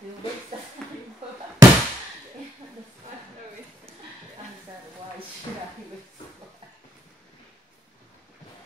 du växa. Oj. I'm sad why should I waste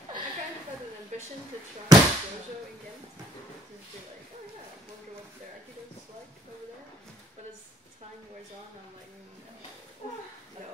I kind of had an ambition to try dojo in Ghent. To be like, oh yeah, I wonder what their Aikido's like over there. But as time wears on, I'm like, mm, no. No.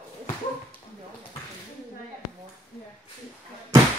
No, that's really more. Yeah.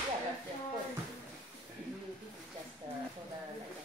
Yeah, that's of course. You, this is just uh, for the like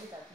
Do that.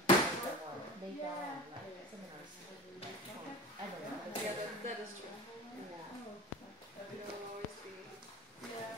It will always be. Yeah.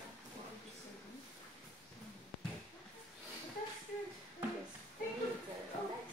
But that's good.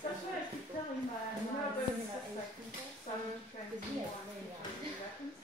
That's why I keep telling my No, no, but it's seminar just like age people. some trends Because we more are maybe yeah. for the weapons.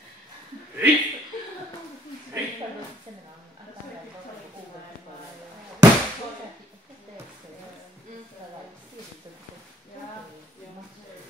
If I go to seminar, I That's found why I out keep a lot telling of people my, like, my, oh, uh, these are the effect their experience. Mm. But like, still, the, the Yeah. company is Yeah.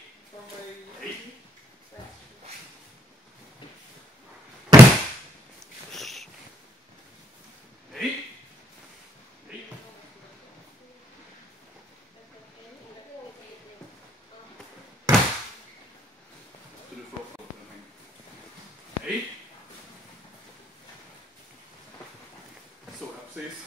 står det, precis.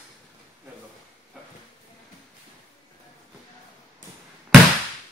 Elda.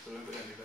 Så det är inte.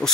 Och